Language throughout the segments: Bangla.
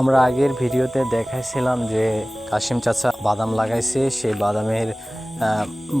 আমরা আগের ভিডিওতে দেখাইছিলাম যে কাশিম চাচা বাদাম লাগাইছে সেই বাদামের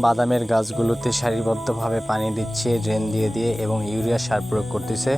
বাদামের গাছগুলোতে সারিবদ্ধভাবে পানি দিচ্ছে ড্রেন দিয়ে দিয়ে এবং ইউরিয়া সার প্রয়োগ করতেছে।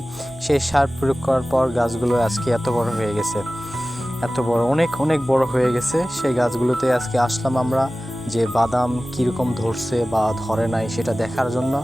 সেই সার প্রয়োগ করার পর গাছগুলো আজকে এত বড় হয়ে গেছে। এত বড়, অনেক অনেক বড় হয়ে গেছে। সেই গাছগুলোতে আজকে আসলাম আমরা যে বাদাম কীরকম ধরছে বা ধরে নাই সেটা দেখার জন্য।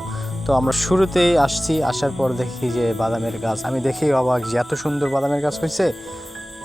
তো আমরা শুরুতেই আসছি, আসার পর দেখি যে বাদামের গাছ, আমি দেখি অবাক যে এত সুন্দর বাদামের গাছ হয়েছে।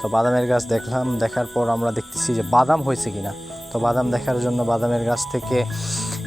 তো বাদামের গাছ দেখলাম, দেখার পর আমরা দেখতেছি যে বাদাম হয়েছে কিনা। তো বাদাম দেখার জন্য বাদামের গাছ থেকে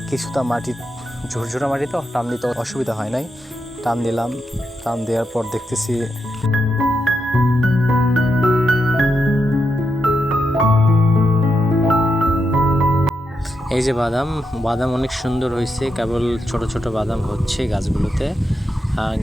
কিছুটা মাটি, ঝুরঝুরা মাটি তো, টান দিতে অসুবিধা হয় নাই। টান দিলাম, টান দেওয়ার পর দেখতেছি এই যে বাদাম বাদাম অনেক সুন্দর হয়েছে, কেবল ছোট ছোট বাদাম হচ্ছে গাছগুলোতে।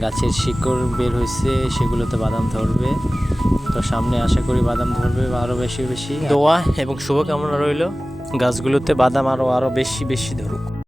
গাছের শিকড় বের হয়েছে, সেগুলোতে বাদাম ধরবে। তো সামনে আশা করি বাদাম ধরবে আরও বেশি বেশি। দোয়া এবং শুভকামনা রইল। গাছগুলোতে বাদাম আরও আরও বেশি বেশি ধরুক।